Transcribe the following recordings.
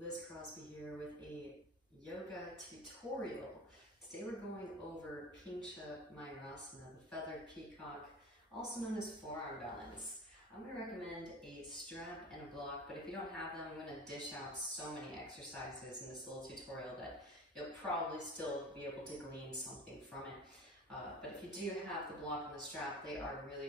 Liz Crosby here with a yoga tutorial. Today we're going over Pincha Mayurasana, the feathered peacock, also known as forearm balance. I'm going to recommend a strap and a block, but if you don't have them, I'm going to dish out so many exercises in this little tutorial that you'll probably still be able to glean something from it. Uh, but if you do have the block and the strap, they are really,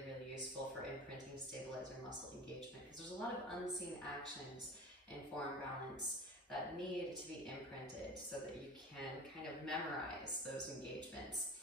really useful for imprinting stabilizer muscle engagement because there's a lot of unseen actions in forearm balance that need to be imprinted so that you can kind of memorize those engagements.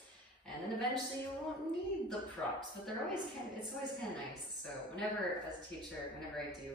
And then eventually you won't need the props, but they're always kind of, it's always kind of nice. So whenever, as a teacher, whenever I do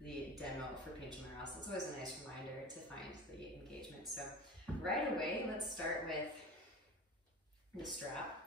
the demo for Pincha Mayurasana, it's always a nice reminder to find the engagement. So right away, let's start with the strap.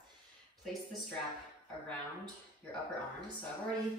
Place the strap around your upper arm. So I've already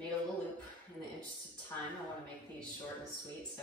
made a little loop in the interest of time. I want to make these short and sweet. So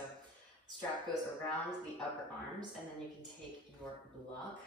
strap goes around the upper arms and then you can take your block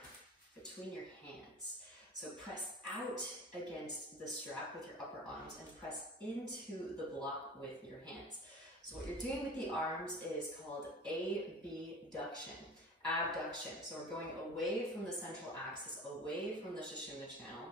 between your hands. So press out against the strap with your upper arms and press into the block with your hands. So what you're doing with the arms is called abduction, abduction. So we're going away from the central axis, away from the Sushumna channel,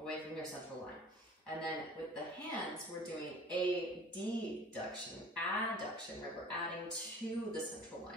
away from your central line. And then with the hands, we're doing a deduction, adduction, right? We're adding to the central line.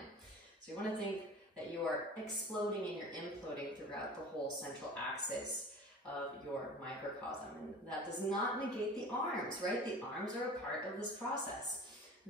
So you want to think that you are exploding and you're imploding throughout the whole central axis of your microcosm. And that does not negate the arms, right? The arms are a part of this process.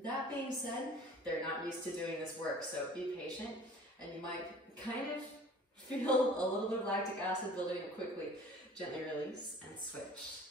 That being said, they're not used to doing this work, so be patient and you might kind of feel a little bit of lactic acid building up quickly. Gently release and switch.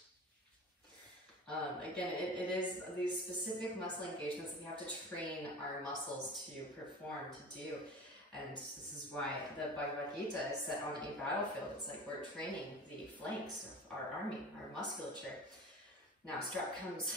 Um, again, it, it is these specific muscle engagements that we have to train our muscles to perform, to do. And this is why the Bhagavad Gita is set on a battlefield. It's like we're training the flanks of our army, our musculature. Now strap comes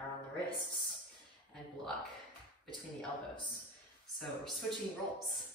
around the wrists and block between the elbows. So we're switching roles.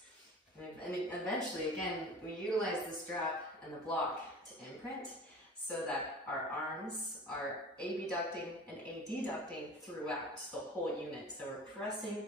And eventually, again, we utilize the strap and the block to imprint so that our arms are abducting and adducting throughout the whole unit. So we're pressing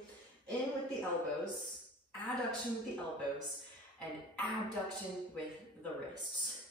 in with the elbows, adduction with the elbows, and abduction with the wrists.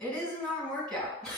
It is an arm workout.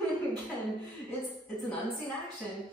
Again, it's, it's an unseen action.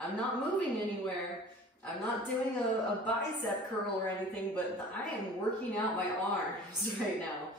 I'm not moving anywhere. I'm not doing a, a bicep curl or anything, but I am working out my arms right now.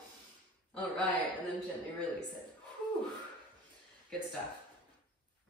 All right, and then gently release it. Whew. Good stuff.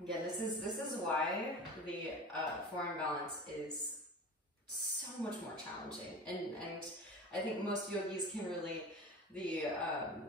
Again, this is this is why the uh, forearm balance is so much more challenging, and and I think most yogis can relate. The um,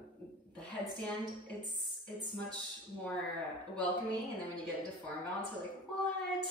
the headstand, it's it's much more welcoming, and then when you get into forearm balance, you're like, what?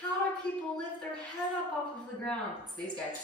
How do people lift their head up off of the ground? It's these guys,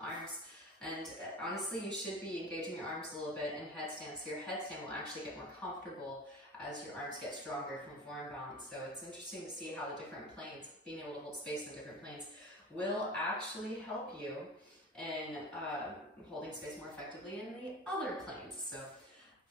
arms. And uh, honestly, you should be engaging your arms a little bit in headstand, so your headstand will actually get more comfortable as your arms get stronger from forearm balance. So it's interesting to see how the different planes, being able to hold space in different planes, will actually help you in uh, holding space more effectively in the other planes. So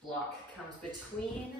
block comes between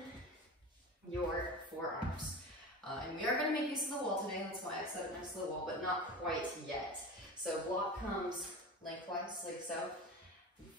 your forearms. Uh, and we are going to make use of the wall today, that's why I've set it next to the wall, but not quite yet. So block comes lengthwise, like so.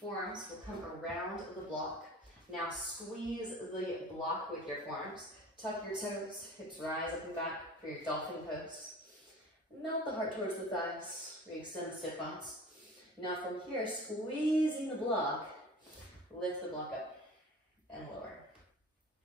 Forearms will come around the block. Now squeeze the block with your forearms. Tuck your toes, hips rise up and back for your dolphin pose. Melt the heart towards the thighs, re-extend the bones. Now from here, squeezing the block, lift the block up and lower.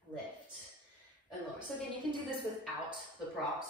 Lift and lower. So again, you can do this without the props.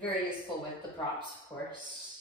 Very useful with the props, of course.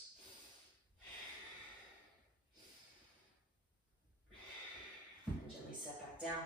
Down.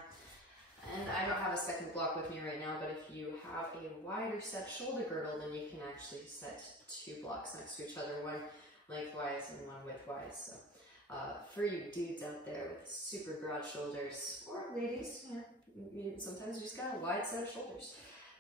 And I don't have a second block with me right now, but if you have a wider set shoulder girdle, then you can actually set two blocks next to each other, one lengthwise and one widthwise. So uh, for you dudes out there with super broad shoulders, or ladies, you know, sometimes you just got a wide set of shoulders.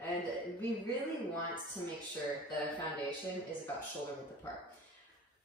And we really want to make sure that our foundation is about shoulder width apart.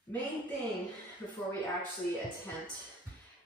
Main thing before we actually attempt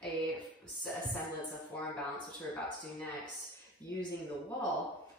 a, a semblance of forearm balance, which we're about to do next, using the wall,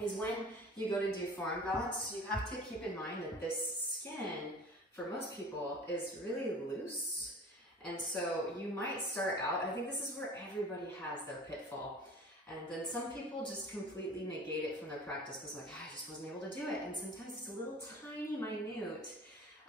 is when you go to do forearm balance, you have to keep in mind that this skin for most people is really loose. And so you might start out, I think this is where everybody has their pitfall. And then some people just completely negate it from their practice because like, I just wasn't able to do it. And sometimes it's a little tiny, minute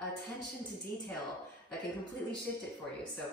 attention to detail that can completely shift it for you. So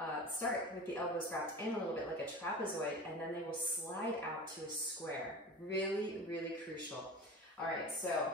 uh, start with the elbows wrapped in a little bit like a trapezoid and then they will slide out to a square. Really, really crucial. All right, so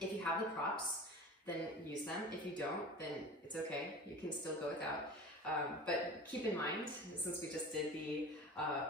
if you have the props, then use them. If you don't, then it's okay. You can still go without. Um, but keep in mind, since we just did the uh,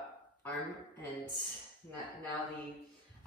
arm and now the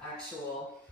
actual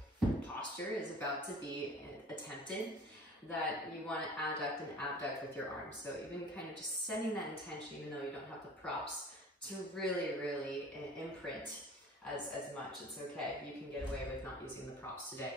posture is about to be attempted, that you want to adduct and abduct with your arms. So even kind of just setting that intention, even though you don't have the props, to really, really imprint as, as much. It's okay. You can get away with not using the props today.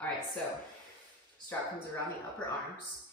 All right, so strap comes around the upper arms.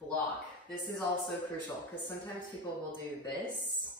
Block. This is also crucial because sometimes people will do this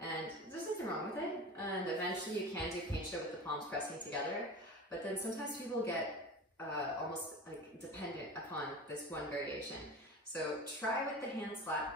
and there's nothing wrong with it. And eventually you can do pincha with the palms pressing together. But then sometimes people get uh, almost like dependent upon this one variation. So try with the hand slap.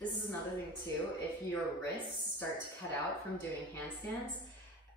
This is another thing too. If your wrists start to cut out from doing handstands,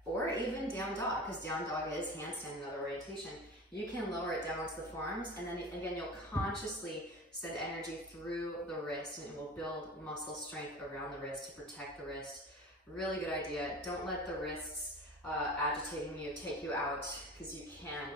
or even down dog, because down dog is handstand another orientation, you can lower it down onto the forearms, and then again, you'll consciously send energy through the wrist, and it will build muscle strength around the wrist to protect the wrist. Really good idea. Don't let the wrists uh, agitating you take you out, because you can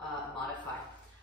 uh, modify.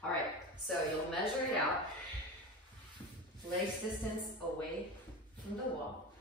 All right, so you'll measure it out. Legs distance away from the wall.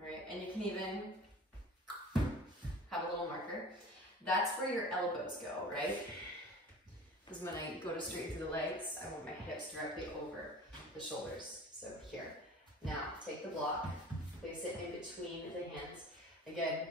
All right, and you can even have a little marker. That's where your elbows go, right? Because when I go to straight through the legs, I want my hips directly over the shoulders. So here. Now, take the block, place it in between the hands. Again,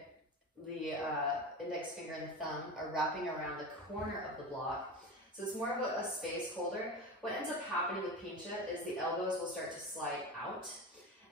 the uh, index finger and the thumb are wrapping around the corner of the block. So it's more of a, a space holder. What ends up happening with pincha is the elbows will start to slide out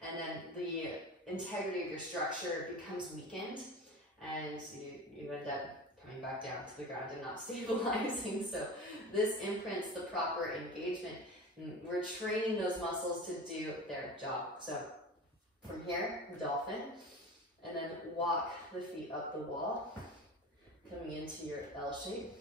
and then the integrity of your structure becomes weakened and you, you end up coming back down to the ground and not stabilizing. So this imprints the proper engagement. We're training those muscles to do their job. So from here, dolphin, and then walk the feet up the wall, coming into your L shape.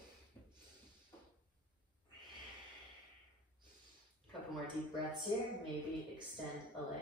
A Couple more deep breaths here. Maybe extend a leg.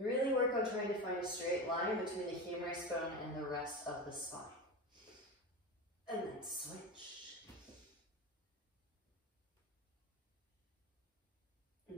Really work on trying to find a straight line between the humerus bone and the rest of the spine. And then switch.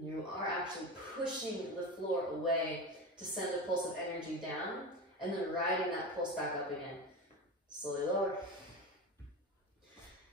You are actually pushing the floor away to send a pulse of energy down and then riding that pulse back up again. Slowly lower.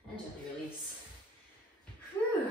And gently release. Whew.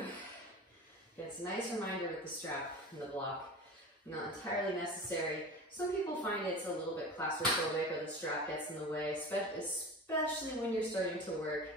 It's a nice reminder with the strap and the block not entirely necessary. Some people find it's a little bit claustrophobic or the strap gets in the way, especially when you're starting to work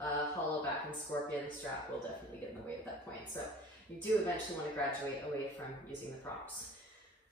uh, hollow back and scorpion, the strap will definitely get in the way at that point. So you do eventually want to graduate away from using the props.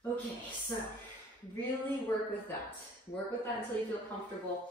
Okay, so really work with that. Work with that until you feel comfortable.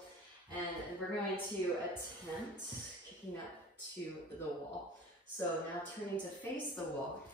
And we're going to attempt kicking up to the wall. So now turning to face the wall.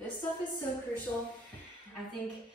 This stuff is so crucial. I think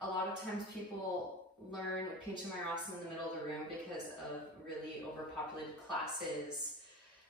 a lot of times people learn Pincha Mayurasana in the middle of the room because of really overpopulated classes,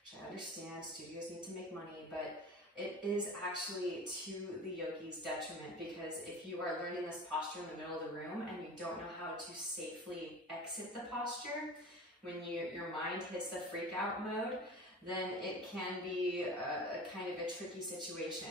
which I understand studios need to make money, but it is actually to the yogi's detriment because if you are learning this posture in the middle of the room and you don't know how to safely exit the posture, when you, your mind hits the freak out mode, then it can be a, a kind of a tricky situation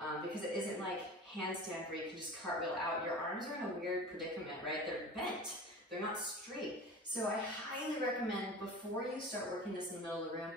um, because it isn't like handstand where you can just cartwheel out. Your arms are in a weird predicament, right? They're bent, they're not straight. So I highly recommend before you start working this in the middle of the room,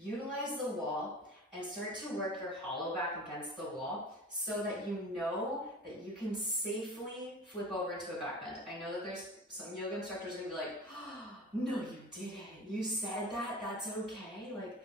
utilize the wall and start to work your hollow back against the wall so that you know that you can safely flip over into a back bend. I know that there's some yoga instructors gonna be like, oh, no, you didn't. You said that, that's okay. Like,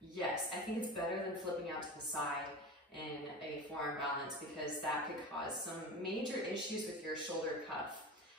yes, I think it's better than flipping out to the side in a forearm balance because that could cause some major issues with your shoulder cuff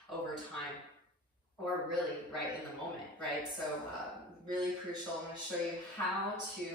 over time or really right in the moment, right? So uh, really crucial. I'm to show you how to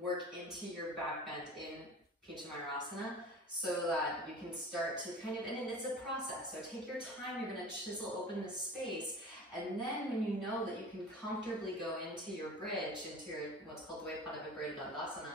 work into your back bend in Pincha Mayurasana so that you can start to kind of, and it's a process. So take your time, you're going to chisel open the space and then when you know that you can comfortably go into your bridge, into your what's called Dwi Pada Viparita Dandasana,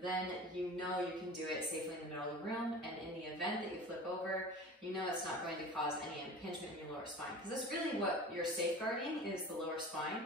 then you know you can do it safely in the middle of the room. And in the event that you flip over, you know it's not going to cause any impingement in your lower spine. Because that's really what you're safeguarding is the lower spine.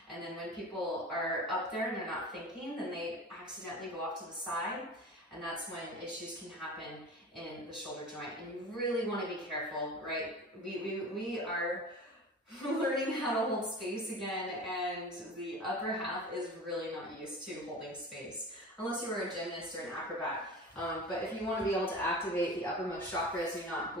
And then when people are up there and they're not thinking, then they accidentally go off to the side. And that's when issues can happen in the shoulder joint. And you really want to be careful, right? We, we, we are learning how to hold space again and the upper half is really not used to holding space unless you were a gymnast or an acrobat. Um, but if you want to be able to activate the uppermost chakras, you're not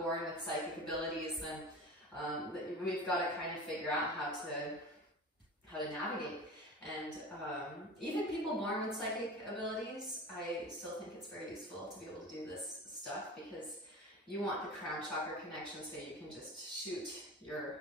born with psychic abilities, then um, we've got to kind of figure out how to how to navigate. And um, even people born with psychic abilities, I still think it's very useful to be able to do this stuff because you want the crown chakra connection so you can just shoot your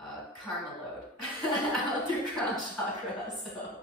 uh, karma load out through crown chakra. So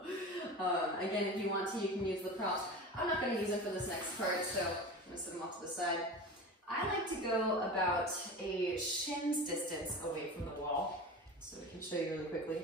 um, again, if you want to, you can use the props. I'm not going to use them for this next part, so I'm going to set them off to the side. I like to go about a shin's distance away from the wall, so we can show you really quickly.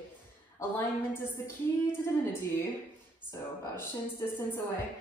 Alignment is the key to divinity, so about shin's distance away.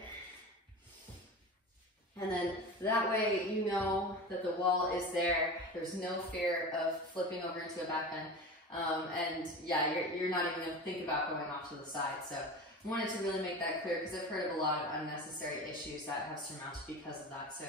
And then that way you know that the wall is there. There's no fear of flipping over into a back bend. Um, and yeah, you're, you're not even gonna think about going off to the side. So I wanted to really make that clear because I've heard of a lot of unnecessary issues that have surmounted because of that. So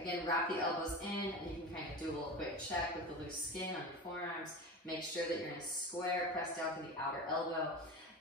again, wrap the elbows in and you can kind of do a little quick check with the loose skin on your forearms. Make sure that you're in a square, press down to the outer elbow.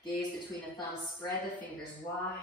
Gaze between the thumbs, spread the fingers wide.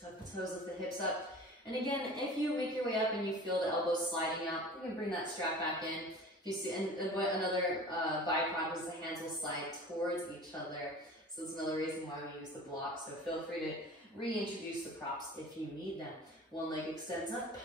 Tuck the toes, lift the hips up. And again, if you make your way up and you feel the elbows sliding out, you can bring that strap back in. You see, and, another uh, byproduct is the hands will slide towards each other. So it's another reason why we use the block. So feel free to reintroduce the props if you need them. One leg extends up,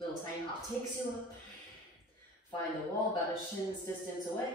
little tiny hop takes you up. Find the wall about a shin's distance away.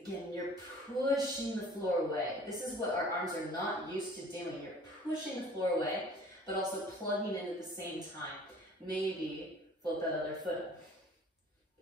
Again, you're pushing the floor away. This is what our arms are not used to doing. You're pushing the floor away but also plugging in at the same time. Maybe flip that other foot up.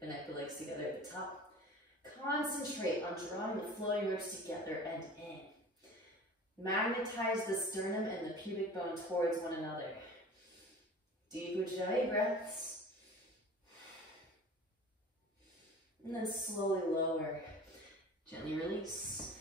Connect the legs together at the top. Concentrate on drawing the floating ribs together and in. Magnetize the sternum and the pubic bone towards one another. Deep Ujjayi breaths. And then slowly lower. Gently release.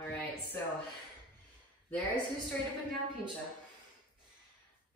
All right, so there's your straight up and down pincha.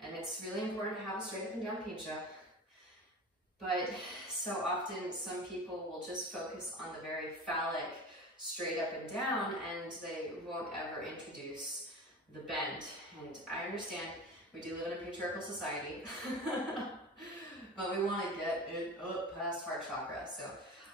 And it's really important to have a straight up and down pincha. But so often some people will just focus on the very phallic straight up and down and they won't ever introduce the bend. And I understand we do live in a patriarchal society, but we want to get it up past heart chakra. So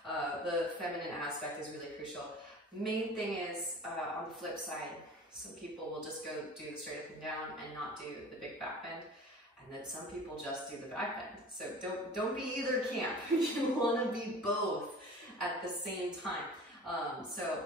uh, the feminine aspect is really crucial. Main thing is uh, on the flip side, some people will just go do the straight up and down and not do the big back bend. And then some people just do the back bend. So don't, don't be either camp. you want to be both at the same time. Um, so,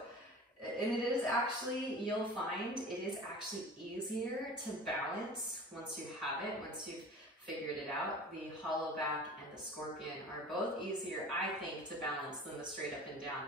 and it is actually, you'll find it is actually easier to balance once you have it, once you've figured it out. The hollow back and the scorpion are both easier, I think, to balance than the straight up and down,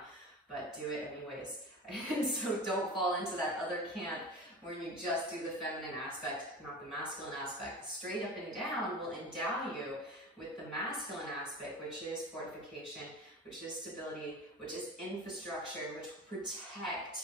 but do it anyways. And so don't fall into that other camp where you just do the feminine aspect, not the masculine aspect. Straight up and down will endow you with the masculine aspect, which is fortification, which is stability, which is infrastructure, which will protect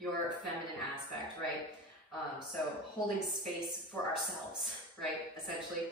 your feminine aspect, right? Um, so holding space for ourselves, right? Essentially.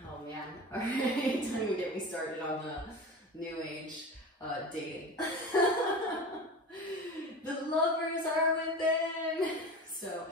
Oh man, all right, time to get me started on the new age uh, dating. The lovers are within. So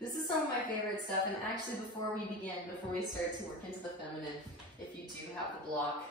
this is some of my favorite stuff. And actually before we begin, before we start to work into the feminine, if you do have the block,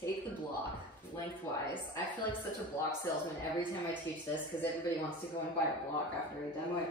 take the block lengthwise. I feel like such a block salesman every time I teach this because everybody wants to go and buy a block after I demo.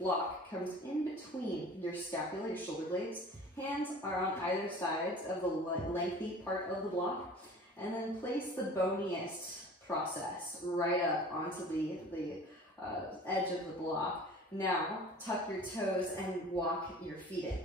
Block comes in between your scapula, your shoulder blades. Hands are on either sides of the lengthy part of the block. And then place the boniest process right up onto the, the uh, edge of the block. Now, tuck your toes and walk your feet in.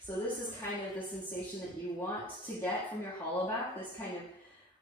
So this is kind of the sensation that you want to get from your hollow back. This kind of,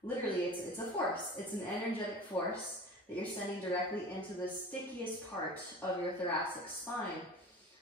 literally, it's, it's a force. It's an energetic force that you're sending directly into the stickiest part of your thoracic spine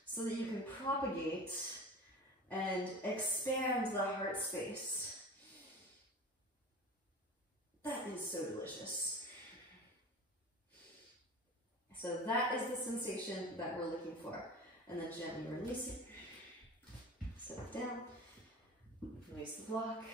so that you can propagate and expand the heart space. That is so delicious. So that is the sensation that we're looking for. And then gently release it. Set it down. Release the block.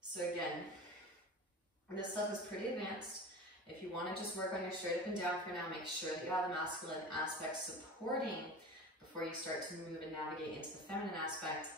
So again, this stuff is pretty advanced. If you want to just work on your straight up and down for now, make sure that you have the masculine aspect supporting before you start to move and navigate into the feminine aspect.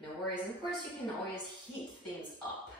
No worries. And of course, you can always heat things up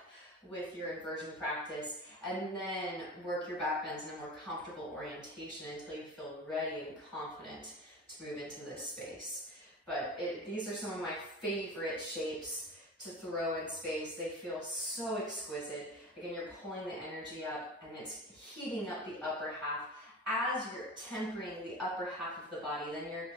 with your inversion practice and then work your back bends in a more comfortable orientation until you feel ready and confident to move into this space. But it, these are some of my favorite shapes to throw in space. They feel so exquisite. Again, you're pulling the energy up and it's heating up the upper half. As you're tempering the upper half of the body, then you're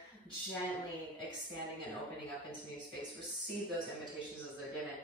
gently expanding and opening up into new space. Receive those invitations as they're given.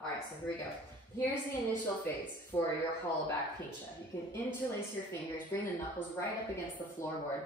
All right, so here we go. Here's the initial phase for your hollow back pincha. You can interlace your fingers, bring the knuckles right up against the floorboard.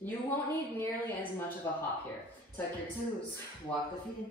You won't need nearly as much of a hop here. Tuck your toes, walk the feet in.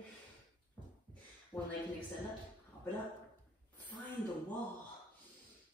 One leg can extend up, hop it up. Find the wall.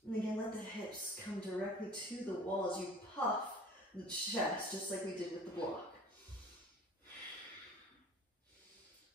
And again, let the hips come directly to the wall as you puff the chest, just like we did with the block.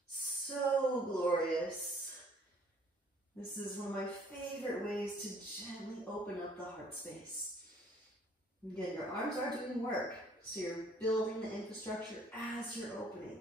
So glorious. This is one of my favorite ways to gently open up the heart space. Again, your arms are doing work, so you're building the infrastructure as you're opening.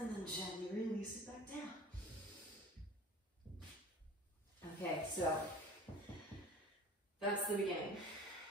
And then gently release it back down. Okay, so that's the beginning.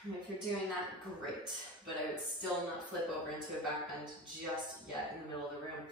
And if you're doing that, great. But I would still not flip over into a back bend just yet in the middle of the room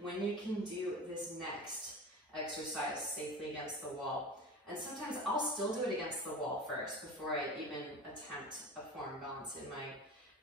when you can do this next exercise safely against the wall. And sometimes I'll still do it against the wall first before I even attempt a forearm balance in my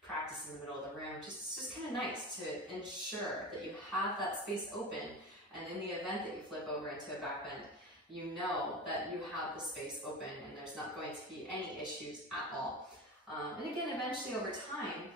practice in the middle of the room. Just, it's just kind of nice to ensure that you have that space open and in the event that you flip over into a back bend, you know that you have the space open and there's not going to be any issues at all. Um, and again, eventually over time,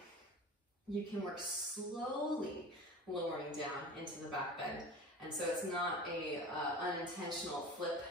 you can work slowly lowering down into the back bend. And so it's not a uh, unintentional flip,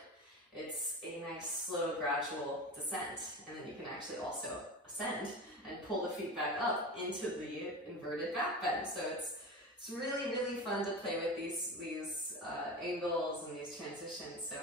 it's a nice slow gradual descent. And then you can actually also ascend and pull the feet back up into the inverted back bend. So it's it's really, really fun to play with these, these uh, angles and these transitions. So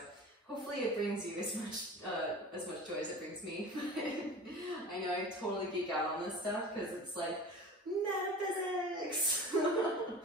hopefully it brings you as much, uh, as much joy as it brings me. I know I totally geek out on this stuff because it's like, metaphysics. so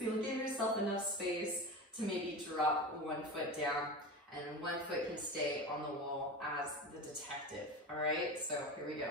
you'll give yourself enough space to maybe drop one foot down and one foot can stay on the wall as the detective. All right, so here we go.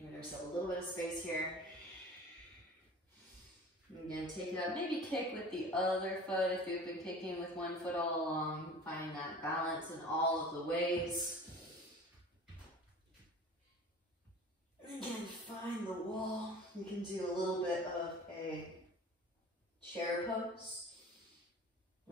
Give yourself a little bit of space here. Again, take up. Maybe kick with the other foot if you've been kicking with one foot all along. Finding that balance in all of the ways. And again, find the wall. You can do a little bit of a chair pose.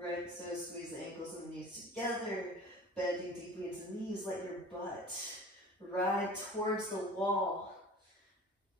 Right, so squeeze the ankles and the knees together, bending deeply into the knees, let your butt ride towards the wall,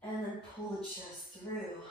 and then pull the chest through.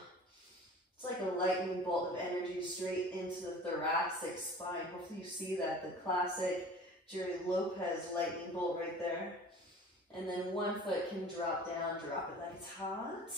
It's like a lightning bolt of energy straight into the thoracic spine. Hopefully you see that, the classic Gerry Lopez lightning bolt right there. And then one foot can drop down, drop it like it's hot.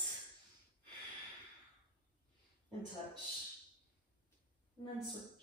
And touch. And then switch.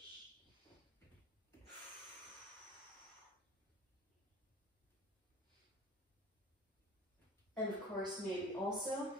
And of course, maybe also,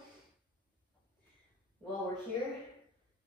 while we're here,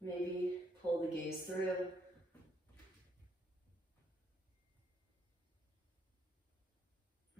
maybe pull the gaze through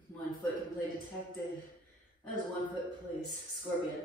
One foot can play detective as one foot plays scorpion.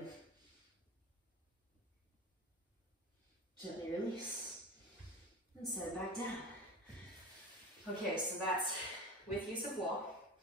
Gently release and set it back down. Okay, so that's with use of wall.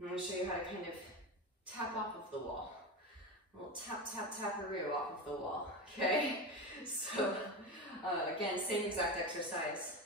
I'm going to show you how to kind of tap off of the wall. We'll tap, tap, taparoo off of the wall, okay? So, uh, again, same exact exercise,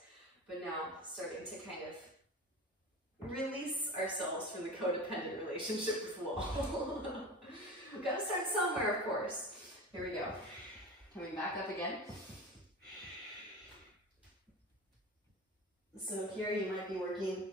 but now starting to kind of release ourselves from the codependent relationship with wall. We've got to start somewhere, of course. Here we go. Coming back up again. So here you might be working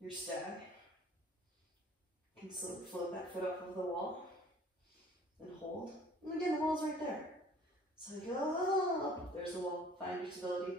your stag. You can slowly float that foot off of the wall and hold. And again, the wall's right there. So go up, there's the wall. Find your stability,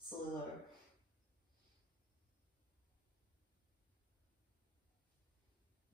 slowly lower.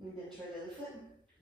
And again, try the other foot.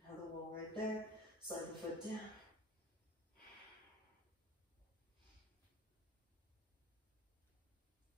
Have the wall right there. Slide the foot down.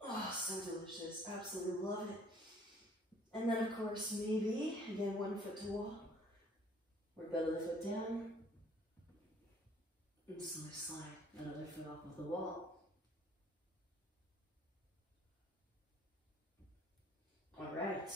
Oh, so delicious. Absolutely love it. And then, of course, maybe, again, one foot to wall. Or belly the foot down. And slowly slide another foot off of the wall. All right.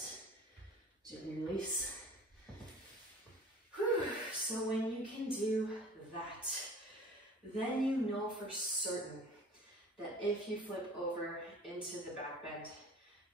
Gently release. Whew. So when you can do that, then you know for certain that if you flip over into the back bend,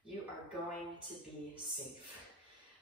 you are going to be safe.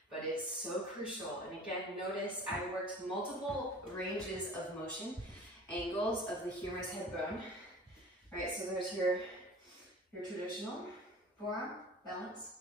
But it's so crucial. And again, notice I worked multiple ranges of motion, angles of the humerus head bone. Right, so there's your, your traditional forearm balance,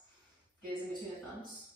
gazing between the thumbs.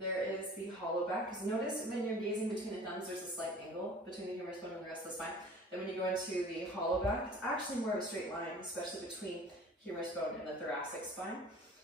There is the hollow back, because notice when you're gazing between the thumbs, there's a slight angle between the humerus bone and the rest of the spine. Then when you go into the hollow back, it's actually more of a straight line, especially between humerus bone and the thoracic spine.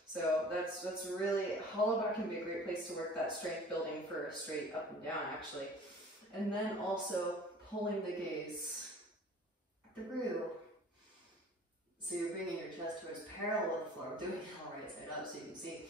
So that's that's really, hollow back can be a great place to work that strength building for straight up and down actually. And then also pulling the gaze through. So you're bringing your chest towards parallel with the floor, doing it all right side up so you can see.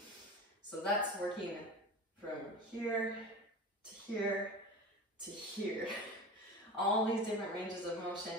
So that's working from here to here to here. all these different ranges of motion.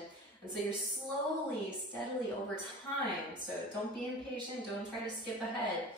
And so you're slowly, steadily over time. So don't be impatient. Don't try to skip ahead.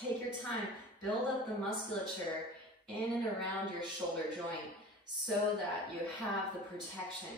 Take your time. Build up the musculature in and around your shoulder joint so that you have the protection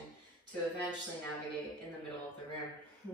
to eventually navigate in the middle of the room.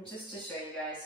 Just to show you guys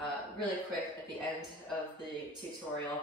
uh, really quick at the end of the tutorial,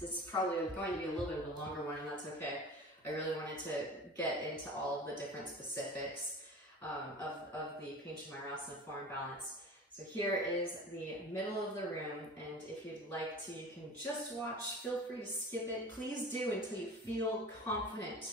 it's probably going to be a little bit of a longer one and that's okay. I really wanted to get into all of the different specifics um, of, of the Pincha Mayurasana forearm balance. So here is the middle of the room, and if you'd like to, you can just watch. Feel free to skip it. Please do until you feel confident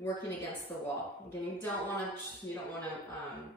working against the wall. Again, you don't want to you don't want to um,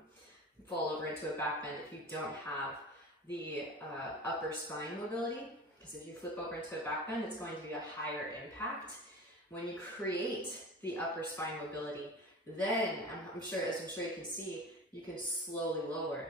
fall over into a back bend if you don't have the uh, upper spine mobility. Because if you flip over into a back bend, it's going to be a higher impact. When you create the upper spine mobility, then I'm, I'm sure, as I'm sure you can see, you can slowly lower.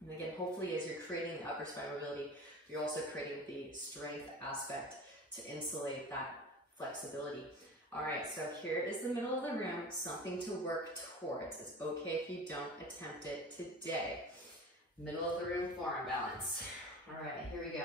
And again, hopefully as you're creating the upper spine mobility, you're also creating the strength aspect to insulate that flexibility. All right, so here is the middle of the room, something to work towards. It's okay if you don't attempt it today. Middle of the room forearm balance. All right, here we go.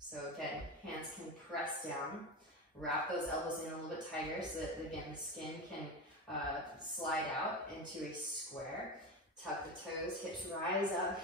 So again, hands can press down. Wrap those elbows in a little bit tighter so that, again, the skin can uh, slide out into a square. Tuck the toes, hips rise up.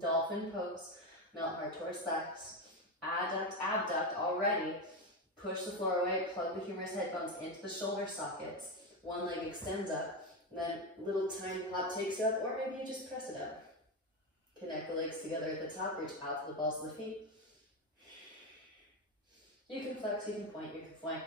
Dolphin pose. Melt heart towards thighs. Adduct, abduct already. Push the floor away, plug the humerus head bones into the shoulder sockets. One leg extends up, then little tiny pop takes up, or maybe you just press it up. Connect the legs together at the top, reach out to the balls of the feet. You can flex, you can point, you can flank.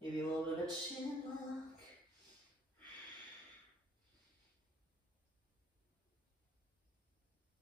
Maybe a little bit of a chin lock.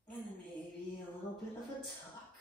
And maybe a little bit of a tuck.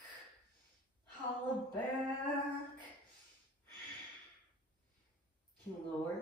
Hollow back. Can lower.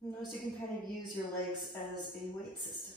Notice you can kind of use your legs as a weight system.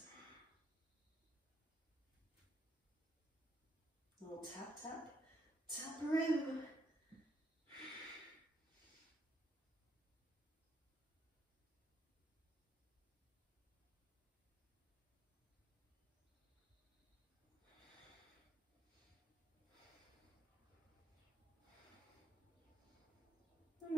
A little tap, tap, tap, taparoo.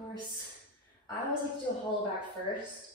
Course, I always like to do a hollow back first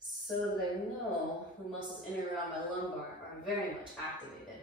so that I know the muscles in and around my lumbar are very much activated.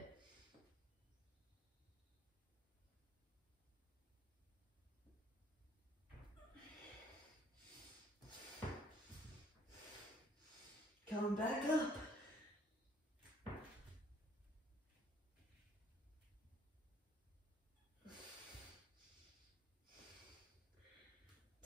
Come back up.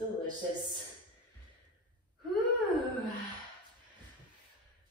Delicious. Whew.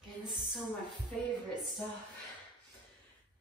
This is some of my favorite stuff.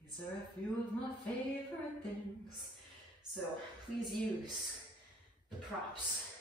These are a few of my favorite things. So please use the props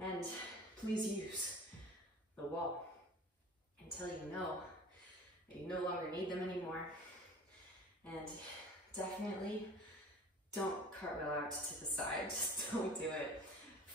and please use the wall until you know that you no longer need them anymore. And definitely don't cartwheel out to the side, just don't do it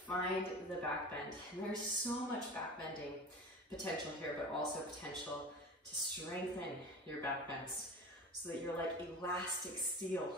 find the back bend. And there's so much back bending potential here, but also potential to strengthen your back bends so that you're like elastic steel.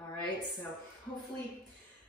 All right, so hopefully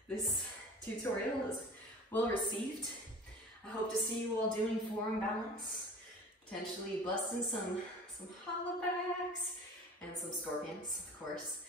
this tutorial is well received. I hope to see you all doing forearm balance, potentially busting some, some hollow backs and some scorpions, of course.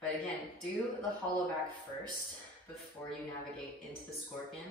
But again, do the hollow back first before you navigate into the scorpion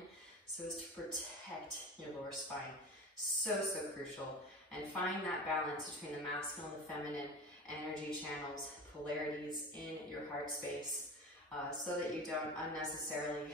so as to protect your lower spine. So, so crucial. And find that balance between the masculine and the feminine energy channels, polarities in your heart space uh, so that you don't unnecessarily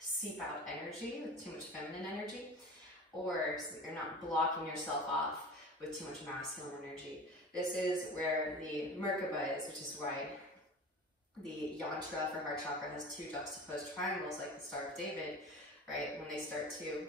seep out energy with too much feminine energy or so that you're not blocking yourself off with too much masculine energy. This is where the Merkaba is, which is why the yantra for heart chakra has two juxtaposed triangles like the Star of David, right? When they start to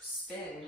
spin,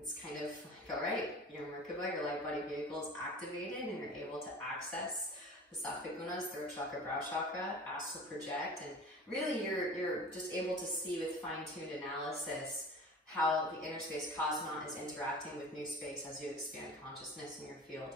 it's kind of like, all right, your Merkaba, your light body vehicle is activated and you're able to access the sattvic throat chakra, brow chakra, astral project, and really you're, you're just able to see with fine-tuned analysis how the inner space cosmos is interacting with new space as you expand consciousness in your field.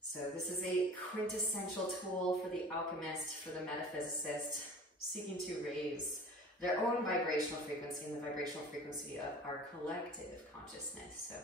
So this is a quintessential tool for the alchemist, for the metaphysicist, seeking to raise their own vibrational frequency and the vibrational frequency of our collective consciousness. So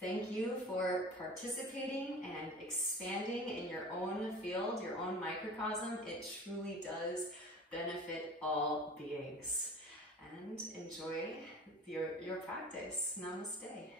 thank you for participating and expanding in your own field, your own microcosm. It truly does benefit all beings. And enjoy your, your practice. Namaste.